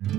तू खुद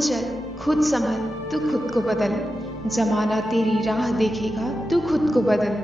चल, खुद संभल, तू खुद को बदल। जमाना तेरी राह देखेगा, तू खुद को बदल।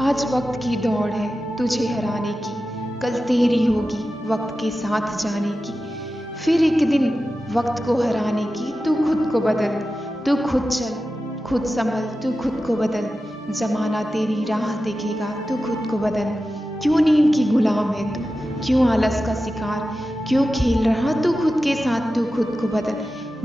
आज वक्त की दौड़ है तुझे हराने की, कल तेरी होगी वक्त के साथ जाने की। फिर एक दिन वक्त को हराने की, तू खुद को बदल, तू खुद चल। खुद संभल, तू खुद को बदल। जमाना तेरी राह देखेगा, तू खुद को बदल। क्यों नींद की गुलाम है तू? क्यों आलस का शिकार? क्यों खेल रहा तू खुद के साथ? तू खुद को बदल।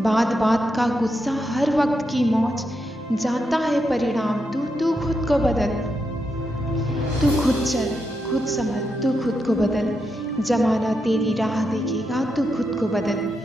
बात बात का गुस्सा हर वक्त की मौज। जाता है परिणाम तू तू खुद को बदल। तू खुद चल, खुद संभल, तू खुद को बदल। जमाना तेरी राह देखेगा, तू खुद को बदल।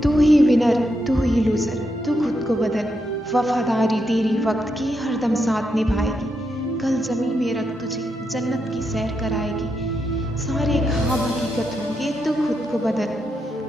तू ही विनर तू ही लूजर तू खुद को बदल। वफादारी तेरी वक्त की हरदम साथ निभाएगी। कल जमी में रख तुझे, जन्नत की सैर कराएगी। सारे ख्वाब हकीकत होंगे तू खुद को बदल।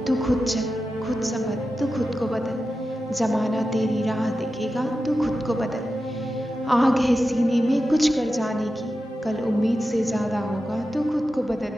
तू खुद चल, खुद समझ तू खुद को बदल। जमाना तेरी राह देखेगा, तू खुद को बदल। आग है सीने में कुछ कर जाने की। कल उम्मीद से ज़्यादा होगा, तू खुद को बदल।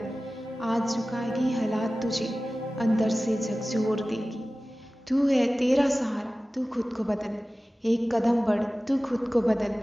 आज झुकाएगी हालात तुझे, अंदर से झकझोर देगी। तू है तेरा सहारा तू खुद को बदल। एक कदम बढ़, तू खुद को बदल।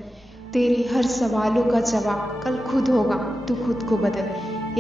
तेरे हर सवालों का जवाब कल खुद होगा, तू खुद को बदल।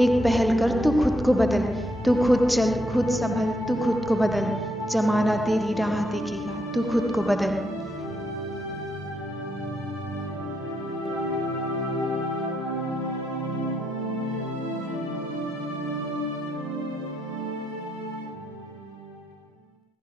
एक पहल कर, तू खुद को बदल। तू खुद चल, खुद संभल, तू खुद को बदल। जमाना तेरी राह देखेगा, तू खुद को बदल।